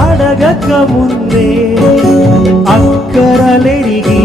అడగక ముందే అక్కరలెరిగి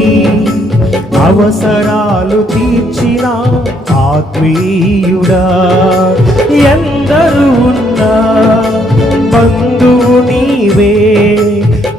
అవసరాలు తీర్చిన ఆత్మీయుడా. ఎందరు ఉన్నా బంధువు నీవే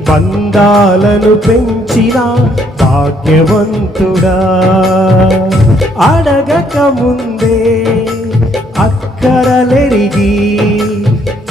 బంధాలను పెంచిన భాగ్యవంతుడా. అడగక ముందే అక్కరలెరిగి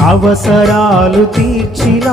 అవసరాలు తీర్చిన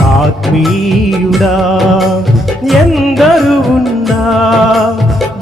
ఆత్మీయుడా. ఎందరు ఉన్నా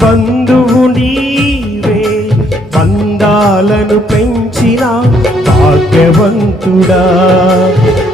బంధువు నీవే బంధాలను పెంచిన భాగ్యవంతుడా.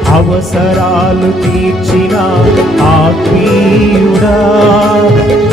అవసరాలు తీర్చిన ఆత్మీయుడా.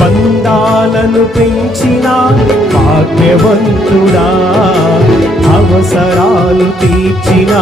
బంధాలను పెంచిన భాగ్యవంతుడా. అవసరాలు తీర్చిన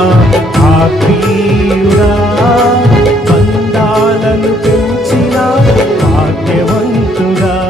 ఆత్మీయుడా